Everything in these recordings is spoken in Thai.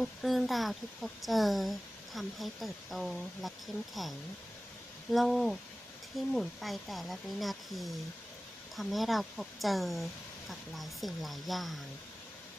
ทุกเรื่องราวที่พบเจอทำให้เติบโตและเข้มแข็ง โลกที่หมุนไปแต่ละวินาทีทำให้เราพบเจอกับหลายสิ่งหลายอย่าง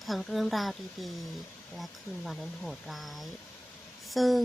ทั้งเรื่องราวดีๆ และคืนวันอันโหดร้าย ซึ่ง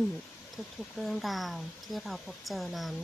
ทุกๆเรื่องราวที่เราพบเจอนั้น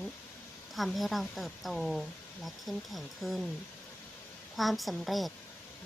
ทำให้เราเติบโตและเข้มแข็งขึ้น ความสำเร็จ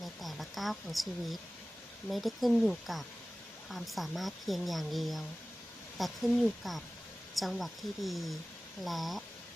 ในแต่ละก้าวของชีวิต ไม่ได้ขึ้นอยู่กับ ความสามารถเพียงอย่างเดียว แต่ขึ้นอยู่กับจังหวะที่ดี และ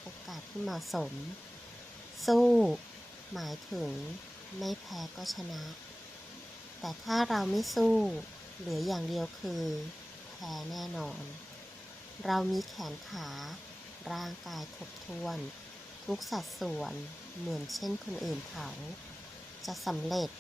โอกาสที่เหมาะสม สู้ หมายถึง ไม่แพ้ก็ชนะ แต่ถ้าเราไม่สู้เหลืออย่างเดียวคือ แพ้แน่นอน เรามีแขนขา ร่างกายครบถ้วน ทุกสัดส่วนเหมือนเช่นคนอื่นเขา จะสำเร็จ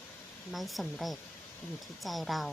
ไม่สำเร็จอยู่ที่ใจเรา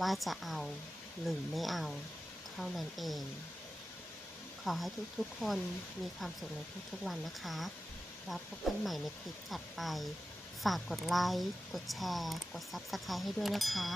ว่าจะเอาหรือไม่เอา เท่านั้นเอง ขอให้ทุกๆคนมีความสุขในทุกๆวันนะคะ แล้วพบกันใหม่ในคลิปถัดไป ฝากกดไลค์ กดแชร์ กด Subscribe ให้ด้วยนะคะ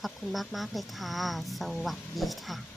ขอบคุณมากๆเลยค่ะ สวัสดีค่ะ